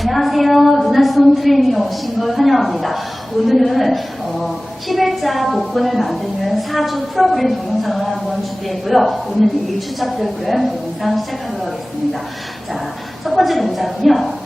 안녕하세요. 루나송 트레이닝에 오신 걸 환영합니다. 오늘은 어, 11자 복근을 만드는 4주 프로그램 동영상을 한번 준비했고요. 오늘 1주차 프로그램 동영상 시작하도록 하겠습니다. 자, 첫 번째 동작은요.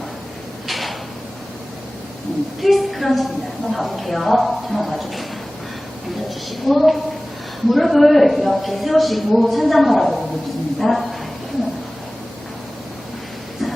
음, 트위스트 크런치입니다. 한번 봐볼게요. 한번 봐주세요. 앉아주시고 무릎을 이렇게 세우시고 천장 바라보고 눕습니다. 자,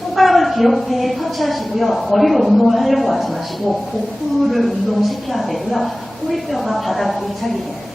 손가락을 귀 옆에 터치하시고요. 머리로 운동을 하려고 하지 마시고 복부를 운동시켜야 되고요. 꼬리뼈가 바닥 차게 돼야 돼요.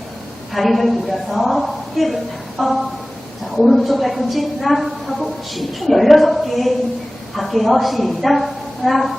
다리를 구겨서 힙을 탁 업. 자, 오른쪽 팔꿈치 하나 하고 쉬. 총 16개 할게요. 시작. 하나,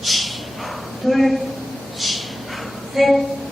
쉬. 둘, 쉬. 셋, 쉬.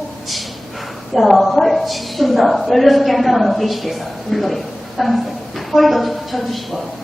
열, 치, 좀 더, 열여섯 개 한꺼번에 넘게 쉽게해서 운동해요. 땅 허리도 쭉 쳐주시고.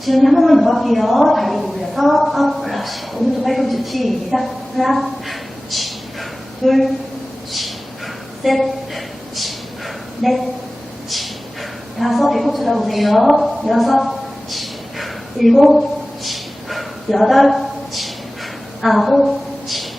지금 한 번만 더 할게요. 다리 올려서 업 올라오시고. 오른쪽 팔꿈치 시작 하나 치, 둘 치, 셋 치, 넷 치, 다섯 배꼽 쳐다보세요. 여섯 치, 일곱 치, 여덟 치, 아홉 치,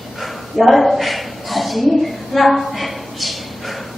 열 다시. 하나 치,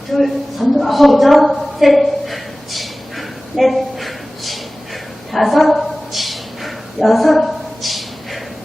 둘 아홉죠 셋 치, 넷 치, 다섯, 치, 여섯, 치,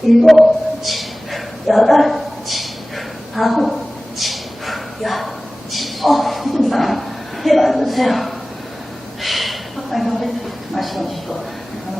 일곱, 치, 여덟, 치, 아홉, 치, 열, 치. 어, 이동상 해봐주세요. 아까 이거 마시고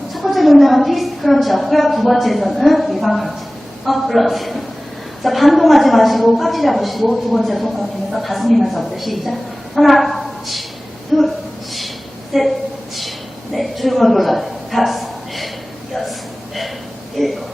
첫 번째 동작은 트위스트 크런치였고요. 두 번째에서는 일반 크런치. 어, 올라오세요. 자, 반동하지 마시고 깍지 잡으시고 두 번째 손가락 대면서 가슴 밀면서 부터 시작. 하나, 치, 둘, 치, 셋, 치, 넷, 조용하게 올라가요. 다섯, 여섯, 일곱,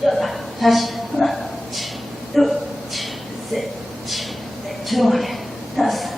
여덟, 다시 하나, 치, 둘, 치, 셋, 치, 넷, 조용하게. 다섯,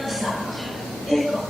여섯, 일곱,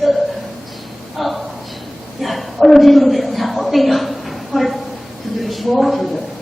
여덟, 아홉, 야, 얼른 뒤로 자, 어, 땡겨. 허리 두드리시고, 두드려.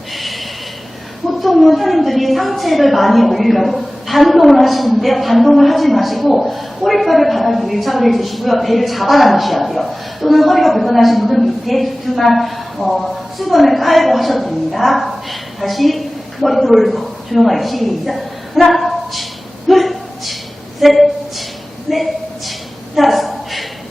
보통 선생님들이 상체를 많이 올리려고 반동을 하시는데요. 반동을 하지 마시고 꼬리뼈를 바닥에 밀착을 해주시고요. 배를 잡아당기셔야 돼요. 또는 허리가 불편하신 분은 밑에 두툼한 어, 수건을 깔고 하셔도 됩니다. 다시 머리 들어올리고 조용하게 시작. 하나, 치, 둘, 치, 셋, 치, 넷, 치, 다섯,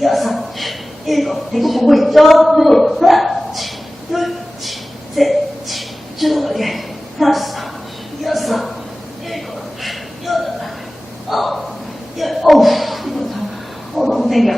여섯, 일곱. 대구 보고 있죠? 두, 하나, 치, 둘, 치, 셋, 치, 조용하게. 다섯, 여섯, 일곱, 여덟, 아홉, 열, 어우, 이거 다, 어, 너무 땡겨.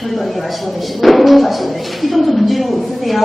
돌돌이 마시고 계시고, 마시고 계시고. 이 정도 문제로 있으세요.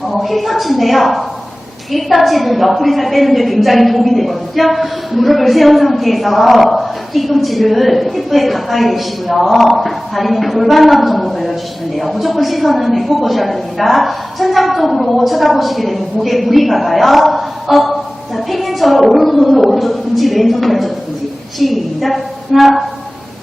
어, 힙터치인데요. 힙터치는 옆구리 살 빼는데 굉장히 도움이 되거든요. 무릎을 세운 상태에서 뒤꿈치를 힙부에 가까이 대시고요. 다리는 골반나무 정도 벌려주시면 돼요. 무조건 시선은 배꼽 보셔야 됩니다. 천장 쪽으로 쳐다보시게 되면 목에 무리 가 가요. 어, 자, 펭귄처럼 오른손으로 오른쪽 뒤꿈치, 왼손으로 왼쪽 뒤꿈치. 시작. 하나,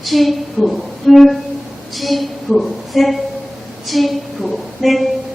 치, 구, 둘, 치, 구, 셋, 치, 구, 넷,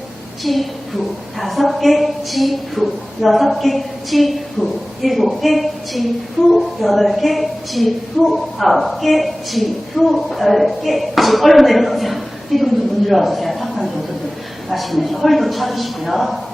치, 구, 다섯 개, 치, 구, 여섯 개, 치, 구, 일곱 개, 치, 구, 여덟 개, 치, 구, 아홉 개, 치, 구, 열 개, 치. 얼른 내려놓으세요. 뒤꿈치 문질러주세요. 탁한 정도들 마시면서 허리도 차주시고요.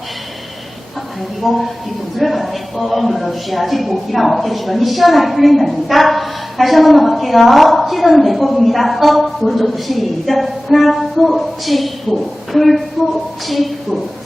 팍 당기고 뒤꿈치를 바닥에 꼭 눌러주셔야지 목이랑 어깨 주변이 시원하게 풀린답니다. 다시 한 번만 갈게요. 시선은 배꼽입니다. 업, 오른쪽부터 시작. 하나, 후, 치, 후, 둘, 후, 치, 후,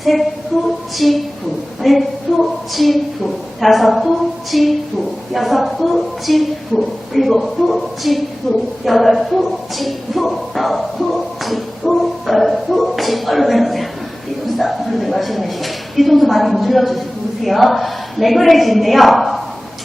셋, 후, 치, 후, 넷, 후, 치, 후, 다섯, 후, 치, 후, 여섯, 후, 치, 후, 일곱, 후, 치, 후, 여덟, 후, 치, 후, 아홉, 후, 치, 후, 열, 후, 치. 얼른 내놓으세요. 뒤통수 딱 그런데 마시고 내시고 뒤통수 많이 문질러 주세요. 레그레지인데요.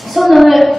손을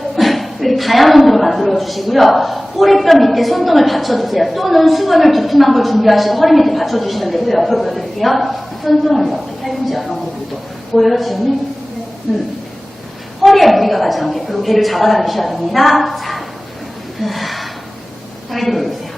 여기 다이아몬드로 만들어 주시고요. 꼬리뼈 밑에 손등을 받쳐주세요. 또는 수건을 두툼한 걸 준비하시고 허리 밑에 받쳐주시면 되고요. 옆으로 보여드릴게요. 손등을 이렇게 팔꿈치 약간 보고 보여요, 지금이? 음. 허리에 무리가 가지 않게 그리고 배를 잡아당기셔야 됩니다. 자, 다리 들어주세요.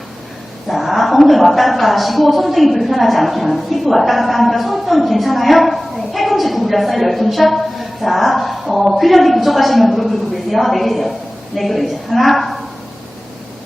자, 엉덩이 왔다 갔다 하시고 손등이 불편하지 않게 하는 힙 왔다 갔다 하니까 손등 괜찮아요? 네. 팔꿈치 구부렸어요? 열tum샷? 자, 어, 근력이 부족하시면 무릎을 구부리세요. 내리세요. 네, 그래 이제 하나,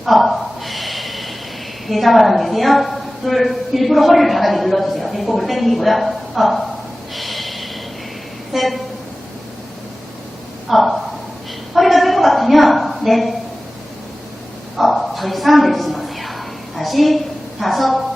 업. 배 잡아당기세요. 둘, 일부러 허리를 바닥에 눌러주세요. 배꼽을 당기고요. 업. 셋, 업. 허리가 뜰 것 같으면 넷, 업. 더 이상 내리지 마세요. 다시 다섯,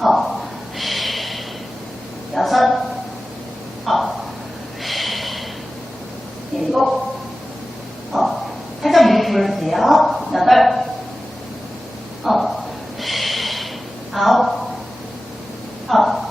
업. 여섯, 업. 일곱, 업. 살짝 무릎 굴려주세요. 여덟, 업. 아홉, 업.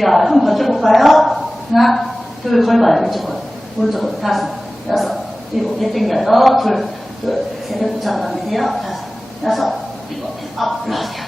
야, 좀 버텨볼까요? 하나, 둘, 걸봐요. 왼쪽으로. 오른쪽으로. 다섯, 여섯, 배 당겨요. 둘, 둘, 셋, 넷, 잡아내세요. 다섯, 여섯, 일곱, 업. 올라오세요.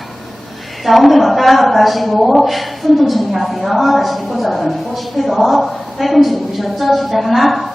자, 엉덩이 왔다 갔다 하시고, 손등 정리하세요. 다시 배꼽 잡아당기고, 10회 더. 팔꿈치 누르셨죠? 시작 하나,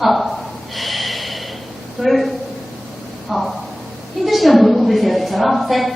업. 둘, 업. 힘드시면 무릎 굽으세요. 이처럼. 셋,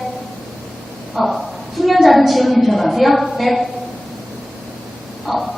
업. 숙련자는 지훈님 들어가세요. 넷, 업.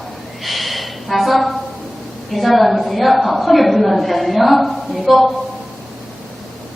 다섯, 배 잡아당기세요. 어, 허리 물러가니까요. 일곱,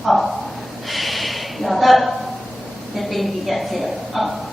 업. 여덟, 넷 땡기게 하세요. 업.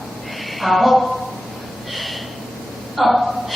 아홉, 업.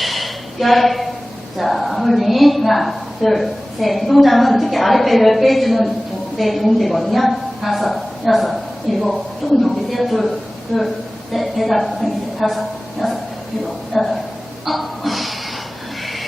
열. 자, 홀딩. 하나, 둘, 셋. 이 동작은 특히 아랫배를 빼주는 도- 데 도움이 되거든요. 다섯, 여섯, 일곱. 조금 더 빼세요. 둘, 둘, 셋, 배달, 당기세요. 다섯, 여섯, 일곱, 여덟. 어.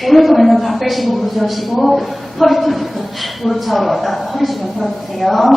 오른손 왼손 다 빼시고 무릎 세우시고 허리 툭툭툭 무릎 좌우로 왔다 갔다 허리 주변 풀어주세요.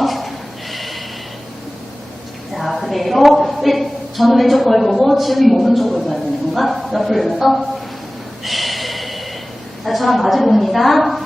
자 그대로 왼, 저는 왼쪽 걸 보고 지훈이 오른쪽 걸 봐야 되는 건가? 옆으로 열어서 자 저랑 맞아봅니다.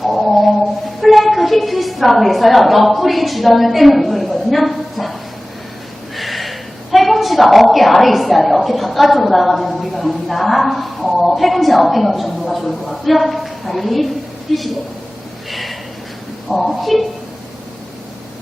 어, 플랭크 힙 트위스트라고 해서요. 옆구리 주변을 빼는 운동이거든요. 자 팔꿈치가 어깨 아래에 있어야 돼요. 어깨 바깥으로 나가면 무리가 갑니다. 어, 팔꿈치는 어깨 너비 정도가 좋을 것 같고요. 다리 펴시고. 어, 힙,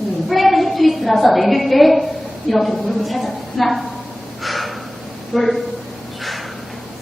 음, 플랭크 힙 트위스트라서 내릴 때 이렇게 무릎을 살짝 하나, 둘,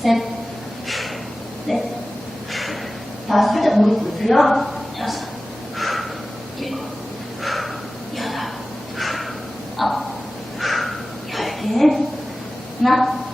셋, 넷, 다섯 살짝 무릎 꿇으세요. 여섯, 일곱, 여덟, 아홉, 열개 하나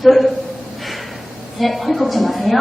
둘 셋. 허리 꺾지 마세요.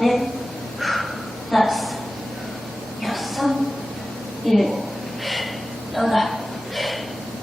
넷 다섯 여섯 일곱 여덟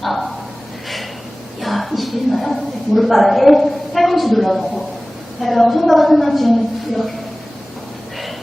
아홉 야 20일나요? 무릎 바닥에 팔꿈치 눌러놓고 발가락 손바닥 한장 지금 이렇게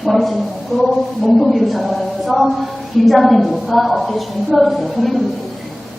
머리 집어넣고 몸통 뒤로 잡아당겨서 긴장된 목과 어깨 좀 풀어주세요. 좀 해주세요.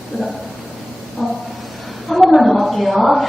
그래서 어, 한 번만 더 할게요.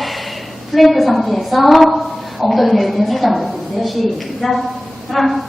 플랭크 상태에서 엉덩이 내릴 때는 살짝 묶고 보세요. 시작. 하나,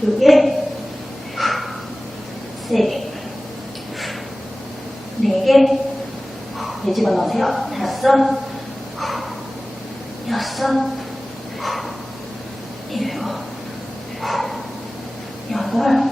두 개, 세 개, 네 개, 네 집어 넣으세요. 다섯, 여섯, 일곱, 여덟,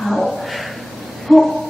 아홉, 후, 열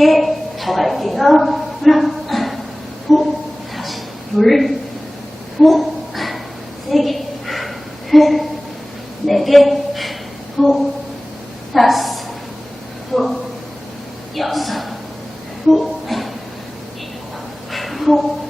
개더 갈게요. 하나, 후, 다시, 둘, 후, 세 개, 후, 네 개, 후, 다섯, 후, 여섯, 후, 일곱, 후,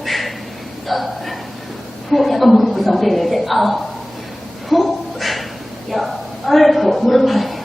여덟, 후, 약간 무릎 이상 내릴 때 아홉, 후, 열, 후, 무릎 발.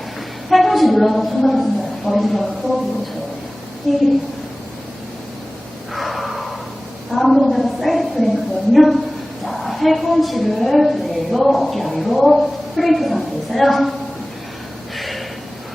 팔꿈치 눌러서 손바닥 머리 들어가고 이거 다음 동작은 사이드 플랭크거든요. 자, 팔꿈치를 그대로 어깨 아래로 플랭크 상태에서요.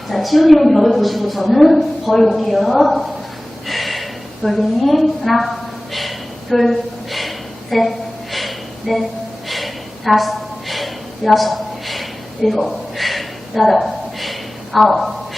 자, 지훈님은 벽을 보시고 저는 거울 볼게요. 돌리님 하나, 둘, 셋, 넷, 다섯, 여섯, 일곱, 여덟, 아홉,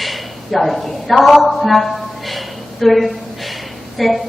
열 개. 더 하나, 둘, 셋,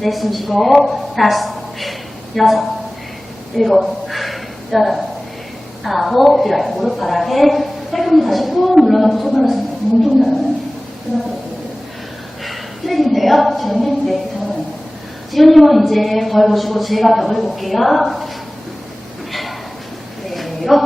넷 숨 쉬고 다섯, 여섯, 일곱, 여덟, 아홉, 열. 무릎 바닥에 팔꿈치 다시 꾹 눌러놓고 씁니다. 몸좀 잡아요. 끝났어요. 틀리긴데요? 지훈님? 네, 잠깐만요. 지훈님은 이제 거울 보시고 제가 벽을 볼게요. 그대로.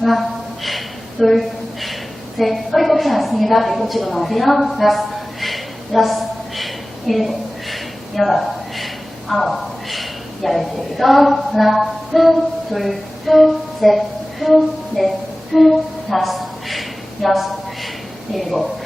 하나, 둘, 셋. 허리 꺾지 않습니다. 배꼽 집어넣으세요. 다섯, 여섯, 일곱, 여덟, 아홉, 열 개. 더. 하나, 후, 둘, 후, 셋, 후, 넷, 후, 다섯, 여섯, 일곱,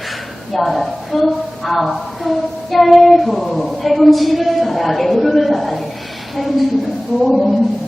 여덟, 후, 아홉, 후, 열, 후. 팔꿈치를 바닥에, 무릎을 바닥에. 팔꿈치를 잡고 몸을.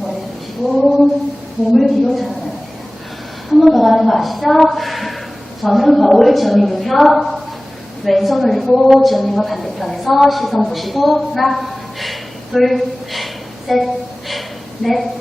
머리 주시고 몸을 뒤로 잡아주세요. 한 번 더 가는 거 아시죠? 저는 거울 지원님 펴 왼손 올리고 지원님은 반대편에서 시선 보시고 하나, 둘, 셋, 넷,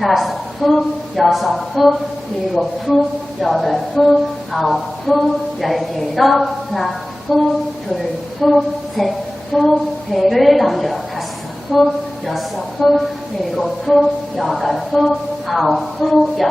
다섯, 후, 여섯, 후, 일곱, 후, 여덟, 후, 아홉, 후, 열 개 더, 하나, 후, 둘, 후, 셋, 후, 배를 당겨, 다섯, 후, 여섯, 후, 일곱, 후, 여덟, 후, 아홉, 후, 열.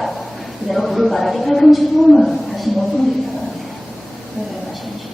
그대로 무릎 바닥에 팔꿈치 꾹 다시 잡아주세요. 네, 마시면서.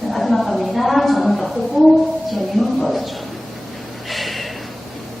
자, 마지막 겁니다. 저는 벽보고 지원님은 걸어줘.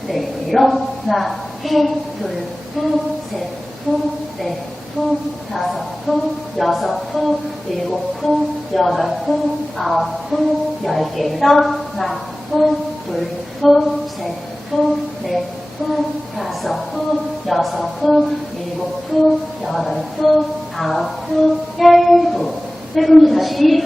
네, 그대로 하나, 후, 둘, 후, 셋, 후, 넷, 후, 다섯, 후, 여섯, 후, 일곱, 후, 여덟, 후, 아홉, 후, 열개 더. 하나, 후, 둘, 후, 셋, 후, 넷, 후, 다섯, 후, 여섯, 후, 일곱, 후, 여덟, 후, 아홉, 후, 열, 후. 팔꿈치 다시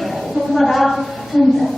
바닥에 손바닥, 천장,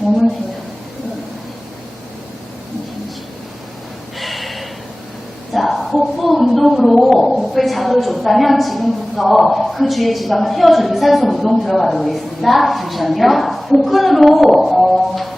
몸을 뒤로 자, 복부 운동으로 복부에 자극을 줬다면 지금부터 그 주위의 지방을 태워줄 유산소 운동 들어가도록 하겠습니다. 잠시만요. 복근으로 어,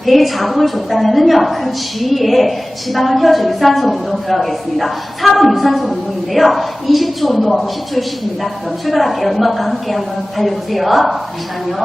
배에 자극을 줬다면은요, 그 주위에 지방을 태워줄 유산소 운동 들어가 겠습니다. 4번 유산소 운동인데요. 20초 운동하고 10초 휴식입니다. 그럼 출발할게요. 음악과 함께 한번 달려보세요. 잠시만요.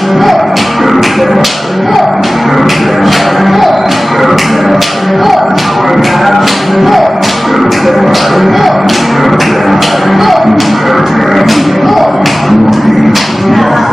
자,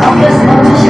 엎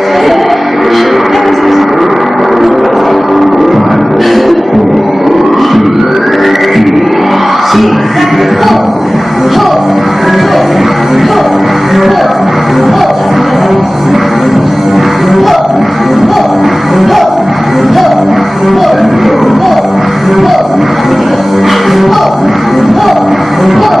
Oh!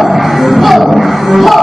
Oh!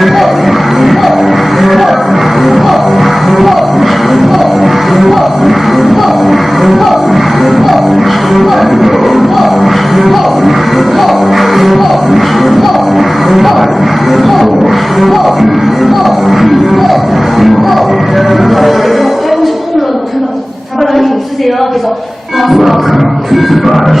팔꿈 10분 눌러놓고 생각 잡아당기는 거 있으세요? 그래서 Welcome to the bus.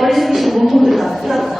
머리 숙이시고 몸통 들어가 들어가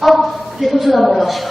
업 배도 쳐다보러 오시고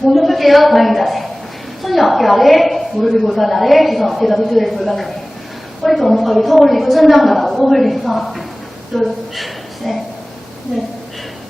몸좀 풀게요. 고양이 손이 어깨 아래 무릎이 골반 아래 두손 어깨가 밑에 골반 아래. 허리도 엉덩이 턱 올리고 천장 나가고 흘리고 하나 둘셋 넷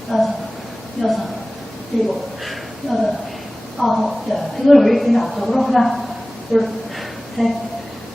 다섯 여섯 일곱 여덟 아홉 열. 등을 올릴 때는 앞쪽으로 하나 둘 셋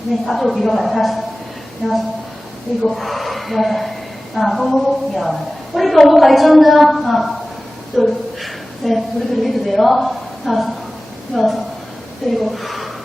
넷 앞쪽으로 밀어봐요 다섯 여섯 일곱 여덟 아홉 열. 허리뼈 엉덩이 천장 하나 둘 셋. 우리 그렇게 해도 돼요. 다섯 여섯 일곱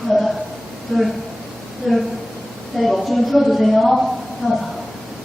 여덟. 둘 둘 셋. 목줄 풀어주세요. 여섯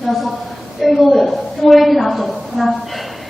여섯 일곱 여덟. 등 올릴 때는 앞쪽으로 하나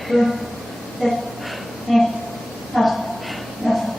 둘 셋 넷 다섯 여섯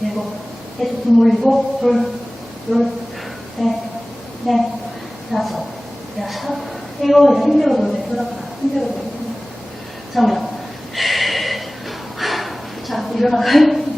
일곱 계속 등 올리고 둘 둘 셋 넷 다섯 여섯 일곱 힘들어 돌면 들어가 힘들어 돌면 잠깐만 자 일어나가요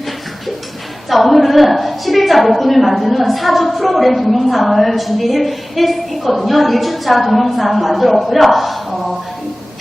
자 오늘은 11자 목근을 만드는 4주 프로그램 동영상을 준비했거든요 1주차 동영상 만들었고요 어,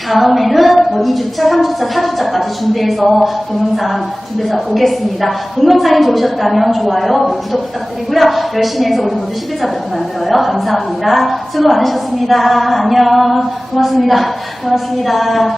다음에는 뭐 2주차, 3주차, 4주차까지 준비해서 동영상 준비해서 오겠습니다. 동영상이 좋으셨다면 좋아요, 구독 부탁드리고요. 열심히 해서 우리 모두 11자 목근 만들어요. 감사합니다. 수고 많으셨습니다. 안녕. 고맙습니다. 고맙습니다.